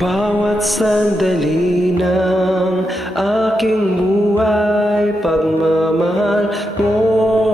Bawat sandali ng aking buhay Pagmamahal mo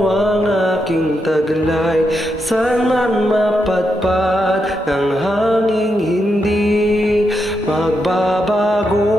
ang aking taglay. Saan man mapadpad ng hanging hindi Magbabago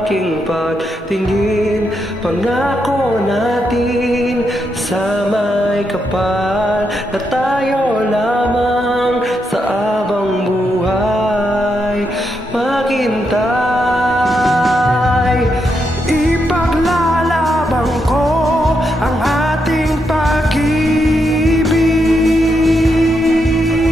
aking pagtingin. Pangako natin sa may kapal Na tayo lamang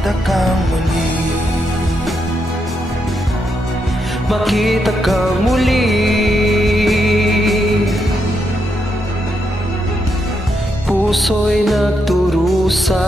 Makita kang muli. Makita kang muli. Puso'y nagturusa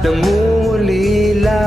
Nangungulila.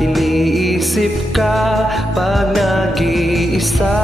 Iniisip ka Pag nag-iisa.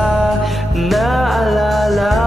Naalala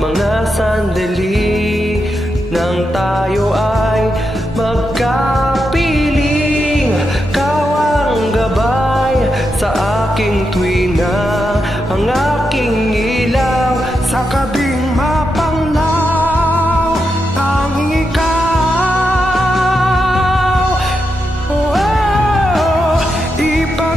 Mga sandali. Nang tayo ay Magkapiling Sa aking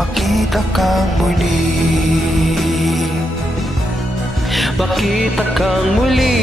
Makita kang muli. Makita kang muli.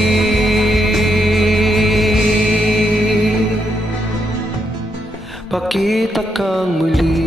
Pakita kang muli.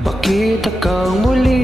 Makita kang muli.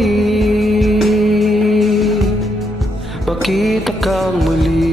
Makita kang muli.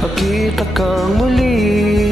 Makita kang muli